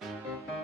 Wear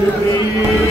meant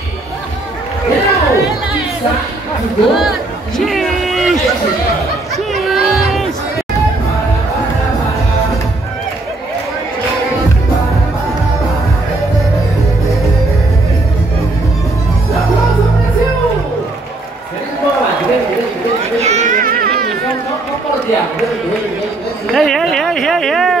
Hey, hey, hey, hey, hey!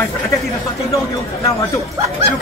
My. I didn't even fucking know you. Now I do. You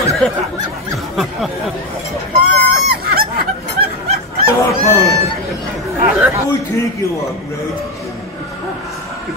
We take you up, right?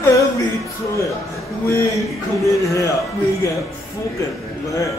Every time we come in here, we get fucking wet.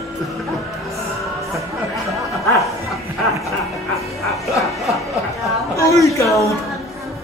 we go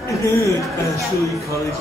in and show you college.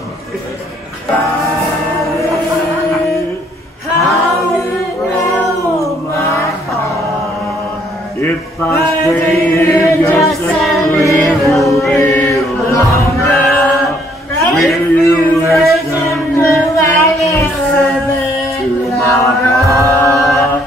If I stay here just a little longer, will you listen to my listen to my heart?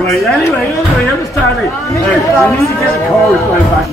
Right, anyway, anyway, I'm starting. Hey, we need to get the chorus going back.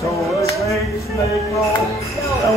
So the days may go, and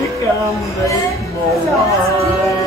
we can make more wine.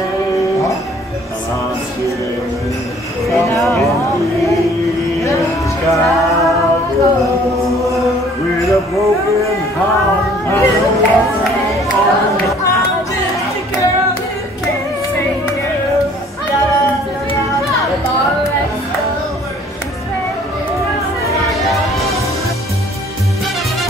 With a broken heart.